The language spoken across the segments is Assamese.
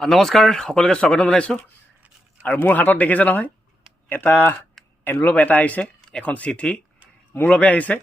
নমস্কাৰ সকলোকে স্বাগতম জনাইছোঁ। আৰু মোৰ হাতত দেখিছে নহয় এটা এনভেলপ এটা আহিছে এখন চিঠি মোৰ বাবে আহিছে।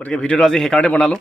গতিকে ভিডিঅ'টো আজি সেইকাৰণে বনালোঁ।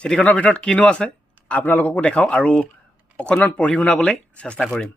চিঠিখনৰ ভিতৰত কিনো আছে আপোনালোককো দেখাওঁ আৰু অকণমান পঢ়ি শুনাবলৈ চেষ্টা কৰিম।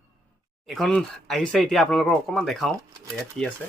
এইখন আহিছে এতিয়া আপোনালোকক অকণমান দেখাওঁ ইয়াত কি আছে।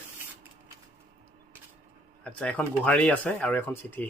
আচ্ছা এখন গোহাৰি আছে আৰু এখন চিঠি।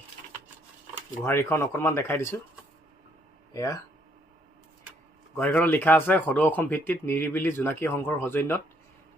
গোহাৰিখন অকণমান দেখাই দিছোঁ। এয়া। গোহাৰিখনত লিখা আছে সদৌ অসম ভিত্তিত নিৰিবিলি জোনাকী সংঘৰ সৌজন্যত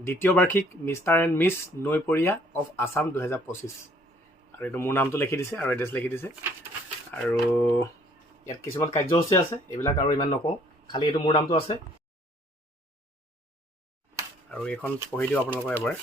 দ্বিতীয় বাৰ্ষিক মিষ্টাৰ এণ্ড মিছ নৈপৰীয়া অফ আছাম দুহেজাৰ পঁচিছ। আৰু এইটো মোৰ নামটো লিখি দিছে আৰু এড্ৰেছ লিখি দিছে। আৰু ইয়াত কিছুমান কাৰ্যসূচী আছে এইবিলাক আৰু ইমান নকওঁ খালি এইটো মোৰ নামটো আছে। আৰু এইখন পঢ়ি দিওঁ আপোনালোকৰ এবাৰ।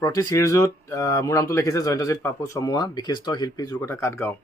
প্ৰতি আহ, মোৰ নামটো লিখিছে জয়ন্তজিৎ পাপু চমুৱা বিশিষ্ট শিল্পী যোৰকটা কাঠগাঁও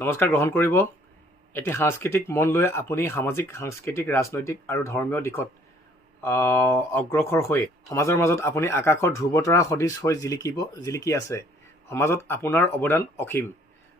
নমস্কাৰ গ্ৰহণ কৰিব। এটি সাংস্কৃতিক মন লৈ আপুনি সামাজিক সাংস্কৃতিক ৰাজনৈতিক আৰু ধৰ্মীয় দিশত অগ্ৰসৰ হৈ সমাজৰ মাজত আপুনি আকাশৰ ধ্ৰুৱতৰা সদৃশ হৈ জিলিকিব জিলিকি আছে। সমাজত আপোনাৰ অৱদান অসীম।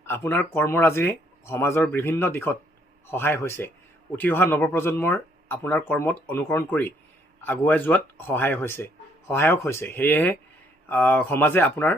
আপোনাৰ কৰ্মৰাজিৰে সমাজৰ বিভিন্ন দিশত সহায় হৈছে। উঠি অহা নৱপ্ৰজন্মৰ আপোনাৰ কৰ্মত অনুকৰণ কৰি আগুৱাই যোৱাত সহায় হৈছে সহায়ক হৈছে। সেয়েহে সমাজে আপোনাৰ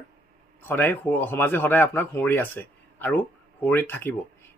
সদায় সমাজে সদায় আপোনাক সুঁৱৰি আছে আৰু সুঁৱৰিত থাকিব।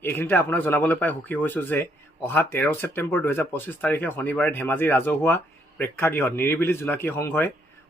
এইখিনিতে আপোনাক জনাবলৈ পাই সুখী হৈছোঁ যে অহা তেৰ ছেপ্টেম্বৰ দুহেজাৰ পঁচিছ তাৰিখে শনিবাৰে ধেমাজি ৰাজহুৱা প্ৰেক্ষাগৃহত নিৰিবিলি জোনাকী সংঘই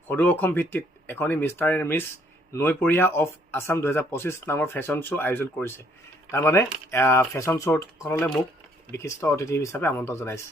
সদৌ অসম ভিত্তিত এখনি মিষ্টাৰ এণ্ড মিছ নৈপৰীয়া অফ আছাম দুহেজাৰ পঁচিছ নামৰ ফেশ্বন শ্ব' আয়োজন কৰিছে। তাৰমানে ফেশ্বন শ্ব'খনলৈ মোক বিশিষ্ট অতিথি হিচাপে আমন্ত্ৰণ জনাইছে।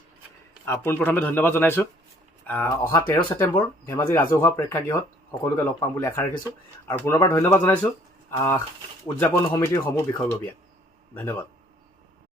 পোনপ্ৰথমে ধন্যবাদ জনাইছোঁ। অহা তেৰ ছেপ্টেম্বৰ ধেমাজি ৰাজহুৱা প্ৰেক্ষাগৃহত সকলোকে লগ পাম বুলি আশা ৰাখিছোঁ। আৰু পুনৰবাৰ ধন্যবাদ জনাইছোঁ। উদযাপন সমিতিৰ সমূহ বিষয়ববীয়া। धन्यवाद।